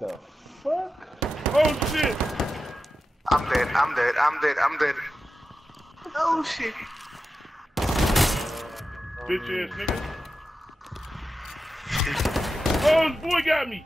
The fuck? Oh shit! I'm dead. I'm dead. I'm dead. I'm dead. Oh shit. Bitch ass nigga. Oh, boy got me.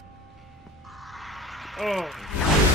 Oh.